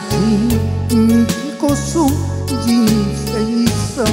君こそ人生さ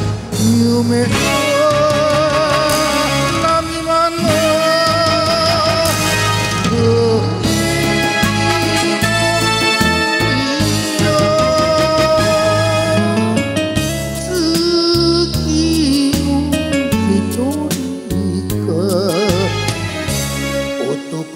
夢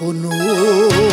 男の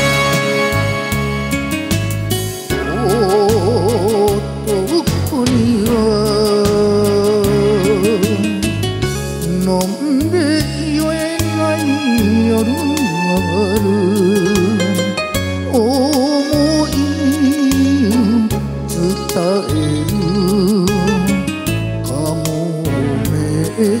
より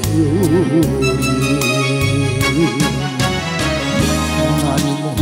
何も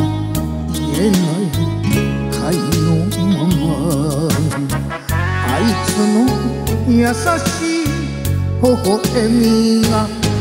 言えない貝のまま。あいつの優しい微笑みが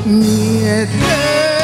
見えて。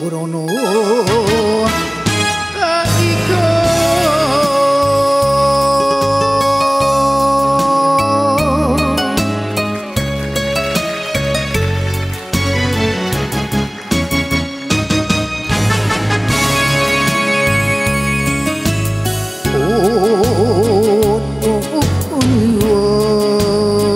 心の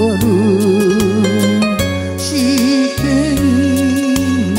がある死にも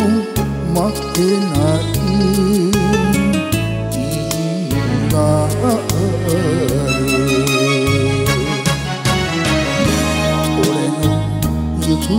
負けない意地がある俺の行方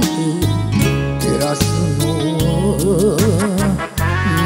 照らすの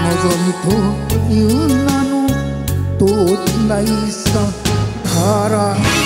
望みという名の東大さから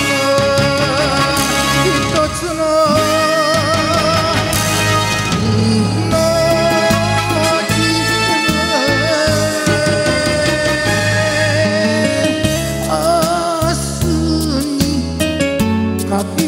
kapi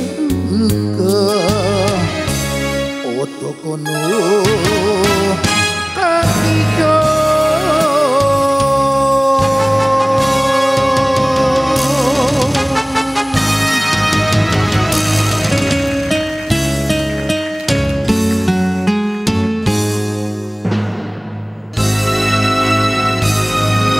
luka Otokonu Otokonu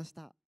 ました。